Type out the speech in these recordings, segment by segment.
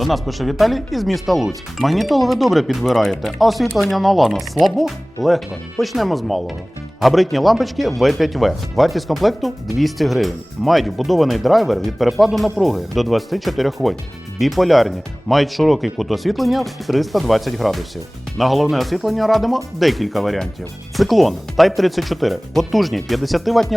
До нас пише Віталій із міста Луцьк. Магнітолу ви добре підбираєте, а освітлення на лана слабо? Легко. Почнемо з малого. Габритні лампочки V5V. Вартість комплекту 200 гривень. Мають вбудований драйвер від перепаду напруги до 24 вольт. Біполярні. Мають широкий кут освітлення в 320 градусів. На головне освітлення радимо декілька варіантів. Циклон Type 34. Потужні 50 ваттні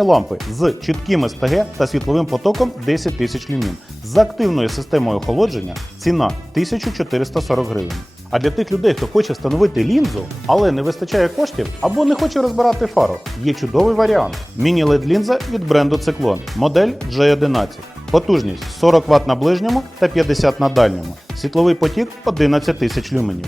лампи з чітким СТГ та світловим потоком 10 тисяч люмін. З активною системою охолодження ціна 1440 гривень. А для тих людей, хто хоче встановити лінзу, але не вистачає коштів або не хоче розбирати фару, є чудовий варіант. Міні-LED лінза від бренду Циклон, модель J11. Потужність 40 Вт на ближньому та 50 на дальньому. Світловий потік 11 тисяч люменів.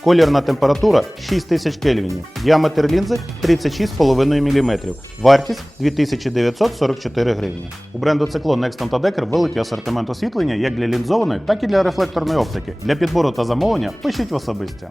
Колірна температура 6000 кельвінів. Діаметр лінзи 36,5 мм. Вартість 2944 гривні. У бренду Циклон Nexton та Decker великий асортимент освітлення як для лінзованої, так і для рефлекторної оптики. Для підбору та замовлення пишіть в особисті.